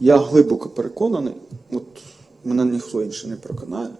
Я глибоко переконаний, от мене ніхто інший не переконає,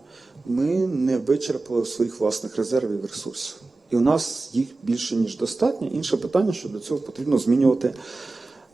ми не вичерпали своїх власних резервів і ресурсів. І у нас їх більше, ніж достатньо. Інше питання, що для цього потрібно змінювати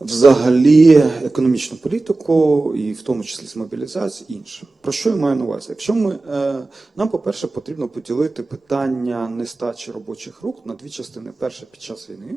взагалі економічну політику, і в тому числі з мобілізації, і інше. Про що я маю на увазі? Якщо ми, е, нам, по-перше, потрібно поділити питання нестачі робочих рук на дві частини: перше під час війни,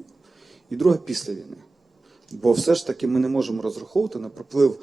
і друге після війни. Бо все ж таки ми не можемо розраховувати на приплив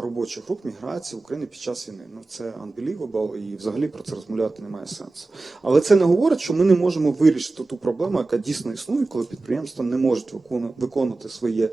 робочих рук міграції в Україні під час війни. Ну це unbelievable і взагалі про це розмовляти немає сенсу. Але це не говорить, що ми не можемо вирішити ту проблему, яка дійсно існує, коли підприємства не можуть викону- виконувати своє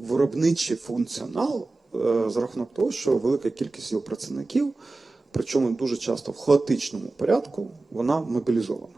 виробничий функціонал е, за рахунок того, що велика кількість його працівників, причому дуже часто в хаотичному порядку, вона мобілізована.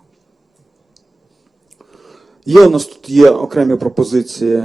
Є у нас тут є окремі пропозиції е,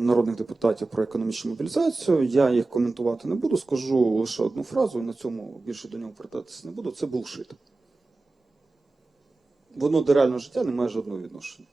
народних депутатів про економічну мобілізацію. Я їх коментувати не буду, скажу лише одну фразу, і на цьому більше до нього повертатися не буду. Це булшит. Воно до реального життя не має жодного відношення.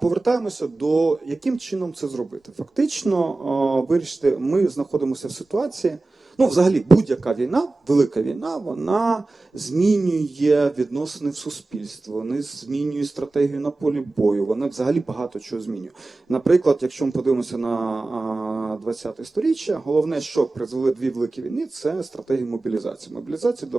Повертаємося до яким чином це зробити. Фактично, вирішити, ми знаходимося в ситуації. Ну, взагалі, будь-яка війна, велика війна, вона змінює відносини в суспільстві, вони змінює стратегію на полі бою, вона взагалі багато чого змінює. Наприклад, якщо ми подивимося на 20-те сторіччя, головне, що призвели дві великі війни, це стратегія мобілізації. Мобілізація для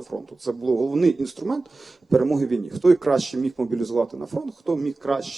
фронту. Це був головний інструмент перемоги війні. Хто і краще міг мобілізувати на фронт, хто міг краще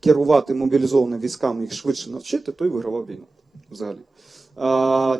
керувати мобілізованими військами, їх швидше навчити, той вигравав війну. Взагалі.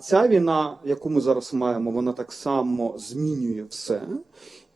Ця війна, яку ми зараз маємо, вона так само змінює все.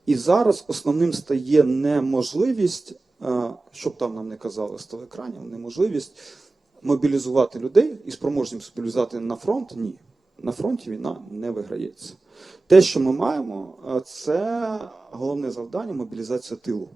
І зараз основним стає неможливість, е, щоб там нам не казали з телекранів, неможливість мобілізувати людей і спроможність мобілізувати на фронт. Ні. На фронті війна не виграється. Те, що ми маємо, е, це головне завдання мобілізація тилу.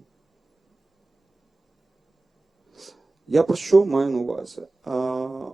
Я про що маю на увазі? А,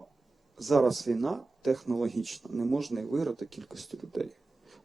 зараз війна технологічна, не можна її виграти кількістю людей.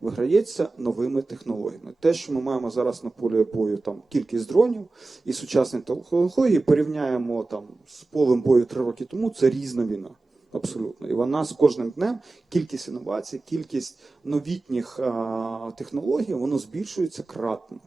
Виграється новими технологіями. Те, що ми маємо зараз на полі бою, там кількість дронів і сучасні технології, порівняємо там з полем бою три роки тому, це різна війна. Абсолютно. І вона з кожним днем кількість інновацій, кількість новітніх а, технологій, воно збільшується кратно.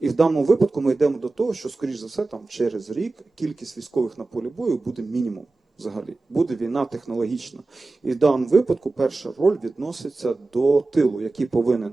І в даному випадку ми йдемо до того, що, скоріш за все, там через рік кількість військових на полі бою буде мінімум взагалі. Буде війна технологічна. І в даному випадку перша роль відноситься до тилу, який повинен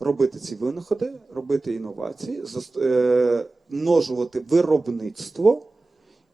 робити ці винаходи, робити інновації, е, множувати виробництво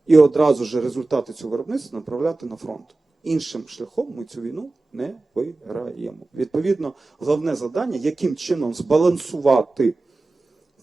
і одразу ж результати цього виробництва направляти на фронт. Іншим шляхом ми цю війну не виграємо. Відповідно, головне завдання, яким чином збалансувати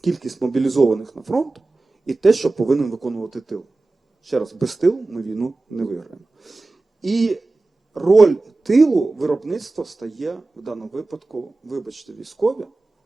кількість мобілізованих на фронт і те, що повинен виконувати тил. Ще раз, без тилу ми війну не виграємо. І роль тилу виробництва стає в даному випадку, вибачте, військові,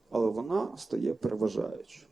але вона стає переважаючою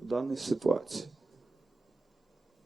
в даній ситуації.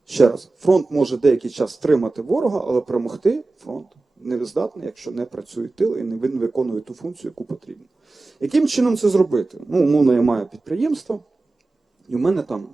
Ще раз, фронт може деякий час стримати ворога, але перемогти фронт не здатний, якщо не працює тил і не виконує ту функцію, яку потрібно. Яким чином це зробити? Ну, умовно, я маю підприємство, і в мене там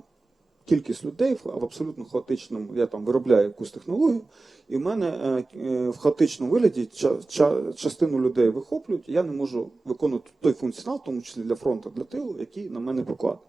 кількість людей в абсолютно хаотичному, я там виробляю якусь технологію, і в мене е, е, в хаотичному вигляді ча- ча- частину людей вихоплюють, і я не можу виконувати той функціонал, в тому числі для фронту, для тилу, який на мене покладений.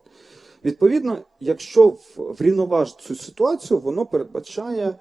Відповідно, якщо врівноважити цю ситуацію, воно передбачає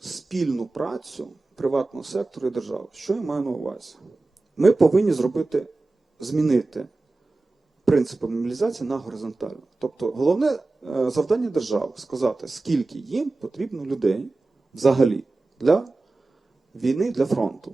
спільну працю приватного сектору і держави. Що я маю на увазі? Ми повинні зробити, змінити принципи мобілізації на горизонтальну. Тобто, головне е, завдання держави сказати, скільки їм потрібно людей взагалі для війни, для фронту.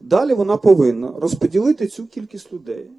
Далі вона повинна розподілити цю кількість людей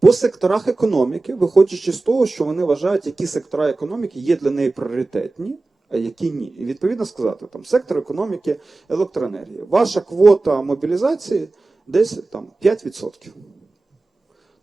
по секторах економіки, виходячи з того, що вони вважають, які сектора економіки є для неї пріоритетні, а які ні. І відповідно сказати, там сектор економіки електроенергії. Ваша квота мобілізації десь там 5%.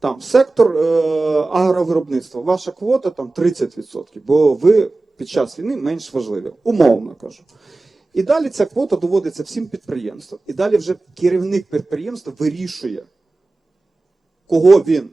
Там сектор е, агровиробництва, ваша квота там 30%, бо ви під час війни менш важливі, умовно кажу. І далі ця квота доводиться всім підприємствам. І далі вже керівник підприємства вирішує, кого він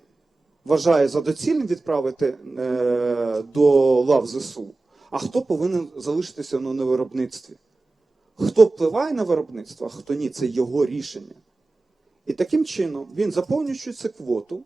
вважає за доцільним відправити е, до лав ЗСУ, а хто повинен залишитися ну, на виробництві. Хто впливає на виробництво, а хто ні, це його рішення. І таким чином він заповнюючи цю квоту,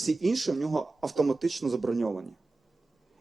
всі інші в нього автоматично заброньовані.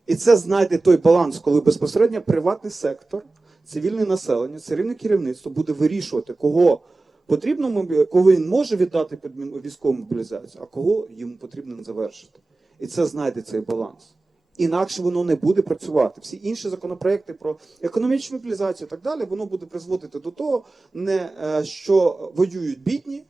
І це знайде той баланс, коли безпосередньо приватний сектор, цивільне населення, цивільне керівництво буде вирішувати, кого потрібно кого він може віддати під військову мобілізацію, а кого йому потрібно завершити. І це знайде цей баланс. Інакше воно не буде працювати. Всі інші законопроекти про економічну мобілізацію і так далі, воно буде призводити до того, не е, що воюють бідні,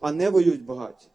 а не воюють багаті.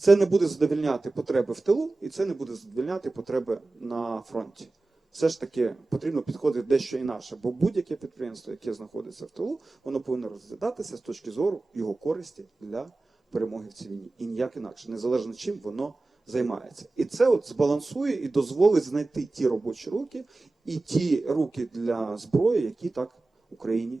Це не буде задовільняти потреби в тилу, і це не буде задовільняти потреби на фронті. Все ж таки потрібно підходити дещо інакше, бо будь-яке підприємство, яке знаходиться в тилу, воно повинно розглядатися з точки зору його користі для перемоги в цій війні. І ніяк інакше, незалежно чим воно займається. І це от збалансує і дозволить знайти ті робочі руки і ті руки для зброї, які так Україні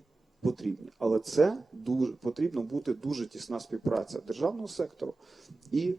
потрібні. Але це дуже потрібно бути дуже тісна співпраця державного сектору і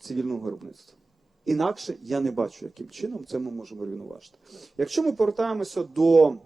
цивільного виробництва. Інакше я не бачу, яким чином це ми можемо рівноважити. Якщо ми повертаємося до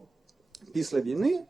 після війни,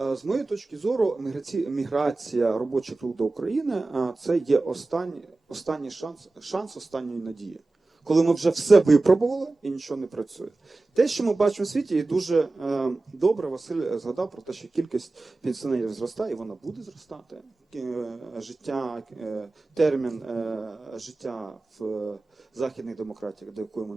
е, з моєї точки зору, міграці- міграція робочих рук до України е, це є останній, останній шанс, шанс останньої надії. Коли ми вже все випробували і нічого не працює. Те, що ми бачимо в світі, і дуже е, добре Василь згадав про те, що кількість пенсіонерів зростає, і вона буде зростати. Е, життя, е, термін е, життя в західних демократіях, до якої ми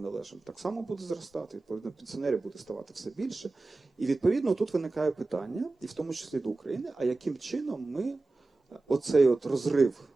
належимо, так само буде зростати. Відповідно, пенсіонерів буде ставати все більше. І відповідно тут виникає питання, і в тому числі до України, а яким чином ми е, оцей от розрив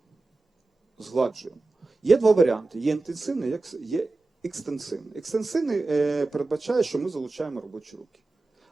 згладжуємо. Є два варіанти: є інтенсивний, є є екстенсивний. Екстенсивний е, передбачає, що ми залучаємо робочі руки.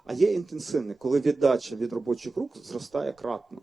А є інтенсивний, коли віддача від робочих рук зростає кратно.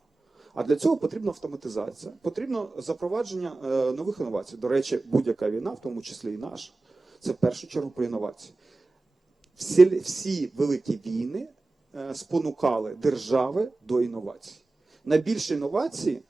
А для цього потрібна автоматизація, потрібно запровадження е, нових інновацій. До речі, будь-яка війна, в тому числі і наша, це в першу чергу про інновації. Всі, всі великі війни е, спонукали держави до інновацій. Найбільші інновації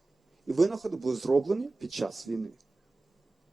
і винаходи були зроблені під час війни.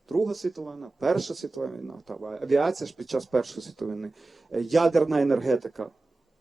Друга світова війна, Перша світова війна, та авіація ж під час Першої світової війни, е, ядерна енергетика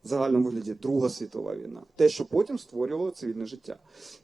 в загальному вигляді Друга світова війна, те, що потім створювало цивільне життя.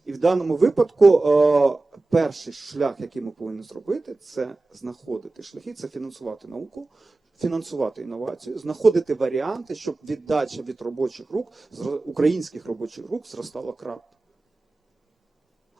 І в даному випадку е, перший шлях, який ми повинні зробити, це знаходити шляхи, це фінансувати науку, фінансувати інновацію, знаходити варіанти, щоб віддача від робочих рук, українських робочих рук зростала кратно.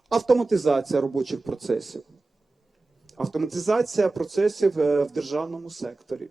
Автоматизація робочих процесів. Автоматизація процесів е, в державному секторі.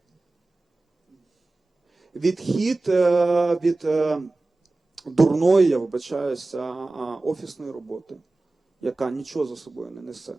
Відхід е, від е, дурної, я вибачаюся, офісної роботи, яка нічого за собою не несе.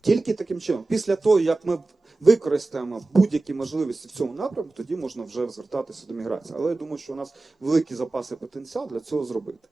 Тільки таким чином, після того, як ми використаємо будь-які можливості в цьому напрямку, тоді можна вже звертатися до міграції. Але я думаю, що у нас великі запаси потенціал для цього зробити.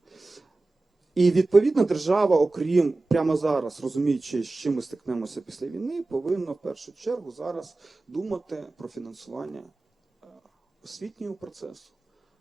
І відповідно держава, окрім прямо зараз, розуміючи, з чим ми стикнемося після війни, повинна в першу чергу зараз думати про фінансування е, освітнього процесу,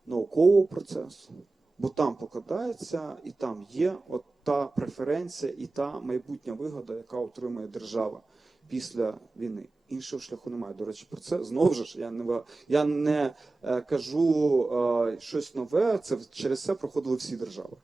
наукового процесу, бо там покладається і там є от та преференція і та майбутня вигода, яка отримує держава після війни. Іншого шляху немає. До речі, про це знову ж я не я не е, кажу е, щось нове. Це через це проходили всі держави.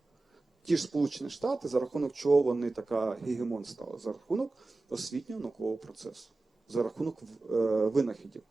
Ті ж Сполучені Штати, за рахунок чого вони така гегемон стали? За рахунок освітнього наукового процесу, за рахунок е, винахідів.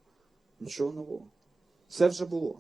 Нічого нового. Це вже було.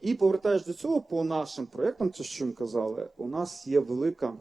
І повертаючись до цього, по нашим проєктам, це що ми казали, у нас є велика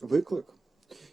виклик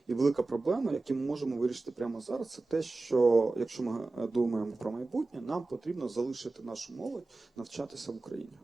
і велика проблема, яку ми можемо вирішити прямо зараз. Це те, що якщо ми е, думаємо про майбутнє, нам потрібно залишити нашу молодь навчатися в Україні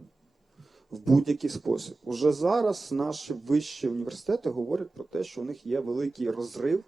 в будь-який спосіб. Уже зараз наші вищі університети говорять про те, що у них є великий розрив,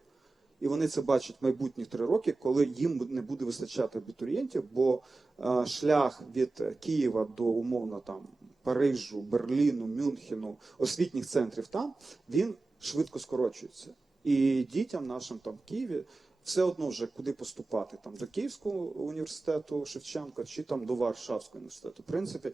і вони це бачать майбутні три роки, коли їм не буде вистачати абітурієнтів, бо е, шлях від Києва до умовно там Парижу, Берліну, Мюнхену, освітніх центрів там він швидко скорочується. І дітям нашим там в Києві все одно вже куди поступати там до Київського університету Шевченка чи там до Варшавського університету. В принципі,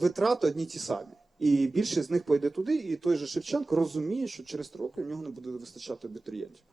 витрати одні ті самі. І більшість з них пойде туди, і той же Шевченко розуміє, що через три роки в нього не буде вистачати абітурієнтів.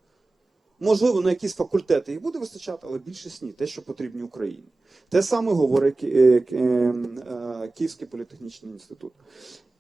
Можливо, на якісь факультети їх буде вистачати, але більшість ні, те, що потрібні Україні. Те саме говорить е, Ки- е, Київський політехнічний інститут.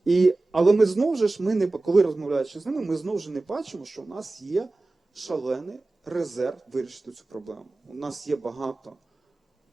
І, але ми знову ж, ми не, коли розмовляючи з ними, ми знову ж не бачимо, що у нас є шалений резерв вирішити цю проблему. У нас є багато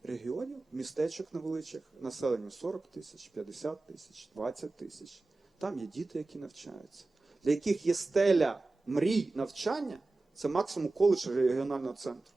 регіонів, містечок невеличких, населення 40 тисяч, 50 тисяч, 20 тисяч. Там є діти, які навчаються, для яких є стеля мрій навчання, це максимум коледж регіонального центру.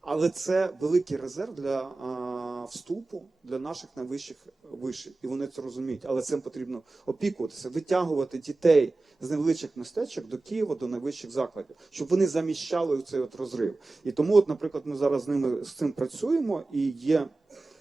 Але це великий резерв для а, вступу для наших найвищих вишів. І вони це розуміють. Але цим потрібно опікуватися, витягувати дітей з невеличких містечок до Києва, до найвищих закладів, щоб вони заміщали цей от розрив. І тому, от, наприклад, ми зараз з ними з цим працюємо і є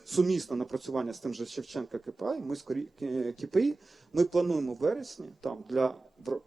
сумісне напрацювання з тим же Шевченка КПІ. Ми з Корі- КПІ. Ми плануємо вересні там для в,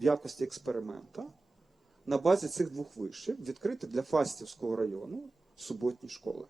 в якості експеримента на базі цих двох вишів відкрити для Фастівського району суботні школи.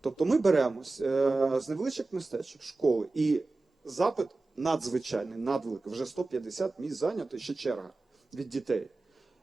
Тобто ми беремось е, з невеличких містечок школи, і запит надзвичайний, надвеликий, вже 150 місць зайнято, ще черга від дітей.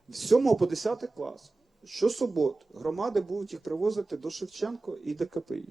З 7 по 10 клас, щосуботи, громади будуть їх привозити до Шевченко і до КПІ.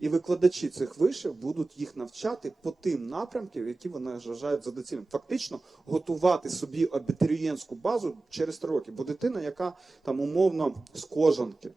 І викладачі цих вишів будуть їх навчати по тим напрямкам, які вони вважають за доцільним. Фактично готувати собі абітурієнтську базу через три роки. Бо дитина, яка там умовно з Кожанки,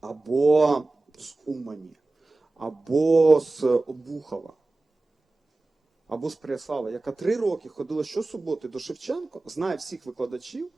або з Умані, або з Обухова, або з Пряслава, яка три роки ходила щосуботи до Шевченко, знає всіх викладачів.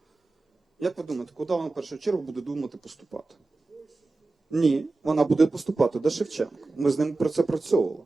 Як ви думаєте, куди вона в першу чергу буде думати поступати? Ні, вона буде поступати до Шевченка. Ми з ним про це працьовували.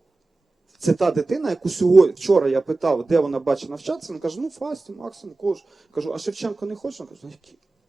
Це та дитина, яку сьогодні вчора я питав, де вона бачить навчатися. Вона каже, ну Фасті, Максим, Кош. Кажу, а Шевченко не хоче? Вона каже, ну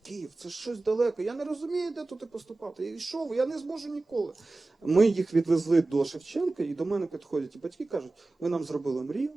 Київ, це щось далеко. Я не розумію, де тут поступати. Я йшов, я не зможу ніколи. Ми їх відвезли до Шевченка, і до мене підходять і батьки кажуть, ви нам зробили мрію,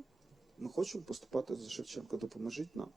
ми хочемо поступати за Шевченка, допоможіть нам.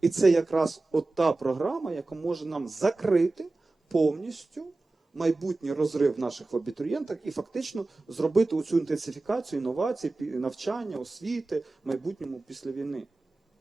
І це якраз от та програма, яка може нам закрити повністю майбутній розрив в наших абітурієнтах і фактично зробити оцю інтенсифікацію інновацій, навчання, освіти майбутньому після війни.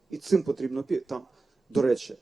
І цим потрібно там, до речі,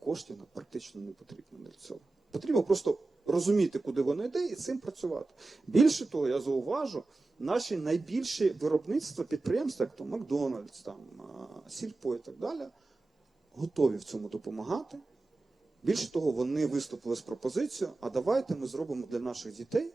коштів нам практично не потрібно для цього. Потрібно просто розуміти, куди воно йде, і цим працювати. Більше того, я зауважу, наші найбільші виробництва підприємства, як то Макдональдс, там, Сільпо і так далі, готові в цьому допомагати. Більше того, вони виступили з пропозицією, а давайте ми зробимо для наших дітей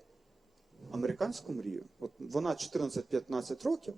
американську мрію. От вона 14-15 років,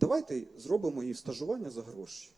давайте зробимо їй стажування за гроші.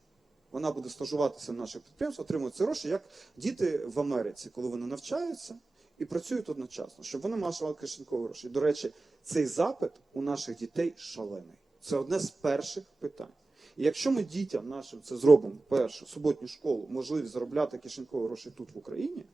Вона буде стажуватися в наших підприємствах, отримують ці гроші, як діти в Америці, коли вони навчаються і працюють одночасно, щоб вони мали кишенькові гроші. До речі, цей запит у наших дітей шалений. Це одне з перших питань. І якщо ми дітям нашим це зробимо першу суботню школу, можливість заробляти кишенькові гроші тут в Україні,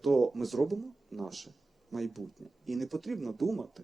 то ми зробимо наше майбутнє. І не потрібно думати,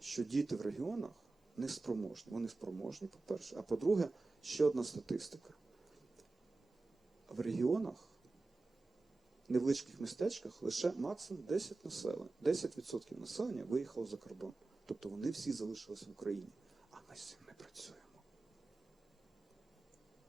що діти в регіонах не спроможні. Вони спроможні, по-перше. А по-друге, ще одна статистика. В регіонах, невеличких містечках, лише максимум 10 населення, 10% населення виїхало за кордон. Тобто вони всі залишилися в Україні. Ми з цим не працюємо.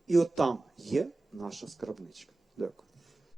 І от там є наша скарбничка. Дякую.